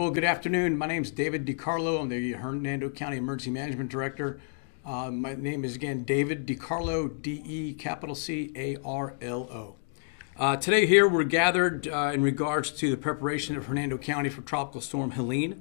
Well, good afternoon. My name is David DeCarlo. I'm the Hernando County Emergency Management Director. Uh, my name is again David DeCarlo, D E capital C A R L O. Uh, today, here we're gathered uh, in regards to the preparation of Hernando County for Tropical Storm Helene.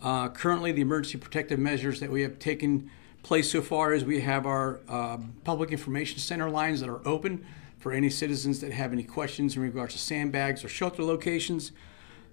Uh, currently, the emergency protective measures that we have taken place so far is we have our uh, public information center lines that are open for any citizens that have any questions in regards to sandbags or shelter locations.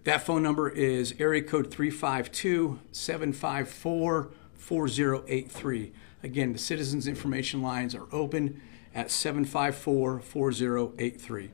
That phone number is area code 352 754 4083. Again, the citizens information lines are open at 754 4083.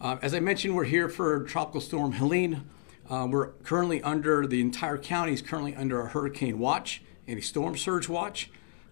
Uh, as I mentioned, we're here for Tropical Storm Helene. Uh, we're currently under, the entire county is currently under a hurricane watch and a storm surge watch.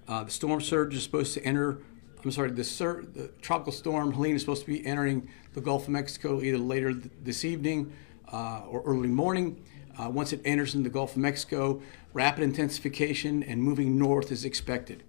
Uh, the storm surge is supposed to enter, I'm sorry, the, sur- the tropical storm Helene is supposed to be entering the Gulf of Mexico either later th- this evening or early morning. Uh, once it enters in the Gulf of Mexico, rapid intensification and moving north is expected.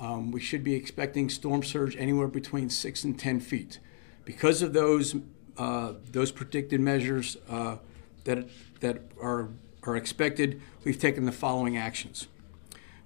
Um, we should be expecting storm surge anywhere between six and 10 feet. Because of those, uh, those predicted measures uh, that, that are, are expected, we've taken the following actions.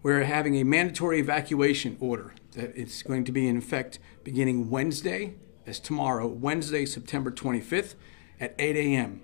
We're having a mandatory evacuation order that it's going to be in effect beginning Wednesday, as tomorrow, Wednesday, September 25th at 8 a.m.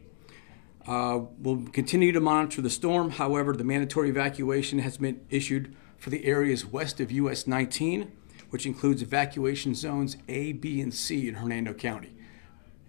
Uh, we'll continue to monitor the storm. However, the mandatory evacuation has been issued for the areas west of US 19, which includes evacuation zones A, B, and C in Hernando County.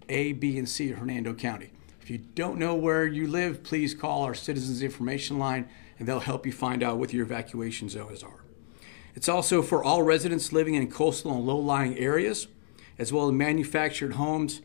A, B, and C in Hernando County. If you don't know where you live, please call our Citizens Information Line and they'll help you find out what your evacuation zones are. It's also for all residents living in coastal and low lying areas, as well as manufactured homes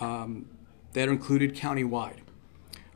um, that are included countywide.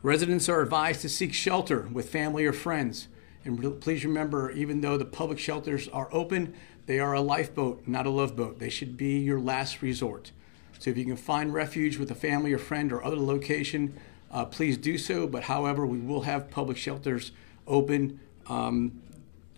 Residents are advised to seek shelter with family or friends. And please remember, even though the public shelters are open, they are a lifeboat, not a love boat. They should be your last resort. So if you can find refuge with a family or friend or other location, uh, please do so. But however, we will have public shelters open um,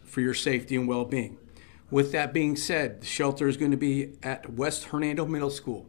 for your safety and well being. With that being said, the shelter is going to be at West Hernando Middle School.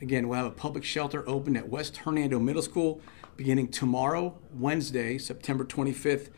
Again, we'll have a public shelter open at West Hernando Middle School beginning tomorrow, Wednesday, September 25th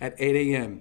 at 8 a.m.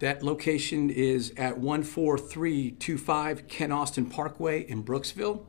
That location is at 14325 Ken Austin Parkway in Brooksville.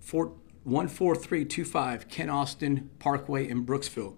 14325 Ken Austin Parkway in Brooksville.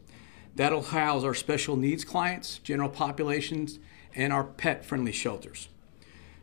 That'll house our special needs clients, general populations, and our pet friendly shelters.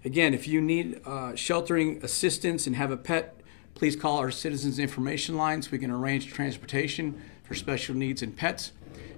Again, if you need uh, sheltering assistance and have a pet, please call our citizens information lines. We can arrange transportation for special needs and pets.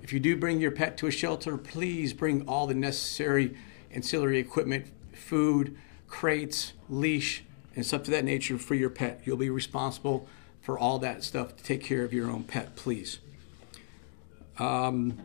If you do bring your pet to a shelter, please bring all the necessary ancillary equipment, food, crates, leash, and stuff to that nature for your pet. You'll be responsible for all that stuff to take care of your own pet, please. Um,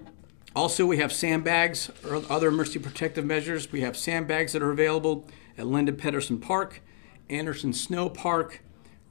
also, we have sandbags or other emergency protective measures. We have sandbags that are available at Linda Pedersen Park, Anderson Snow Park,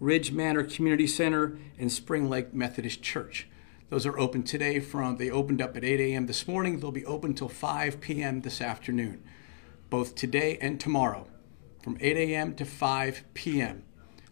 Ridge Manor Community Center, and Spring Lake Methodist Church. Those are open today from, they opened up at 8 a.m. this morning. They'll be open till 5 p.m. this afternoon, both today and tomorrow, from 8 a.m. to 5 p.m.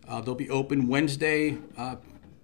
Uh, they'll be open Wednesday uh,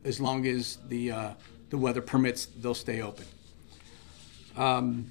as long as the, uh, the weather permits, they'll stay open. Um,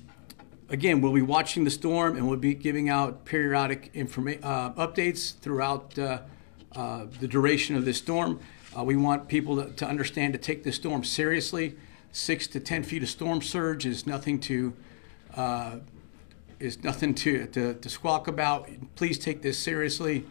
again, we'll be watching the storm and we'll be giving out periodic uh, updates throughout uh, the duration of this storm. Uh, we want people to, to, understand to take this storm seriously. Six to ten feet of storm surge is nothing to uh, is nothing to, to, to, squawk about. Please take this seriously.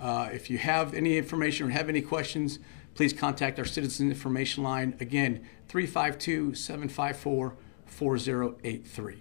Uh, if you have any information or have any questions, please contact our Citizen Information Line. Again, 352 754 4083.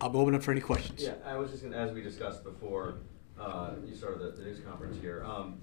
I'll open up for any questions. Yeah, I was just gonna, as we discussed before, uh, you started the, the news conference here, um,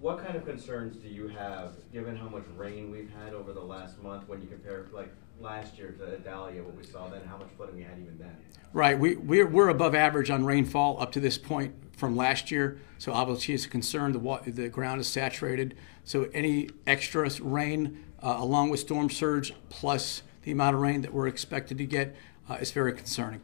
what kind of concerns do you have, given how much rain we've had over the last month, when you compare, like, last year to Idalia, what we saw then, how much flooding we had even then? Right, we, we're, we're above average on rainfall up to this point from last year, so obviously it's a concern, the, the ground is saturated, so any extra rain uh, along with storm surge plus the amount of rain that we're expected to get uh, is very concerning.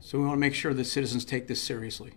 So we want to make sure that citizens take this seriously.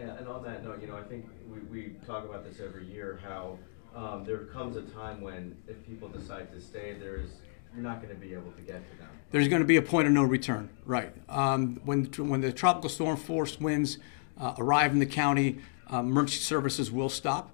And, on that note, you know, I think we, we talk about this every year how um, there comes a time when if people decide to stay, there's you're not gonna be able to get to them. there's going to be a point of no return. Right. Um, when when the tropical storm force winds uh, arrive in the county, uh, emergency services will stop.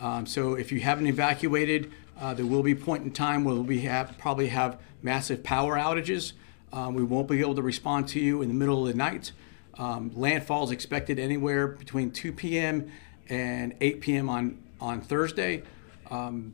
Um, so if you haven't evacuated, uh, there will be a point in time where we have probably have massive power outages. Um, we won't be able to respond to you in the middle of the night. Um, landfall is expected anywhere between 2 p.m. and 8 p.m. on on Thursday. Um,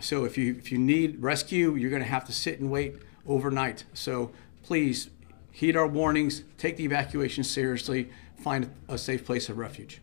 so if you if you need rescue, you're going to have to sit and wait overnight. So please heed our warnings, take the evacuation seriously, find a safe place of refuge.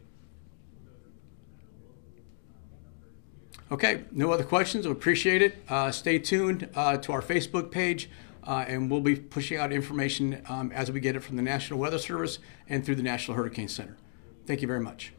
Okay, no other questions. We appreciate it. Uh, stay tuned uh, to our Facebook page, uh, and we'll be pushing out information um, as we get it from the National Weather Service and through the National Hurricane Center. Thank you very much.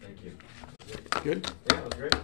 Thank you. Good. Yeah, it was great.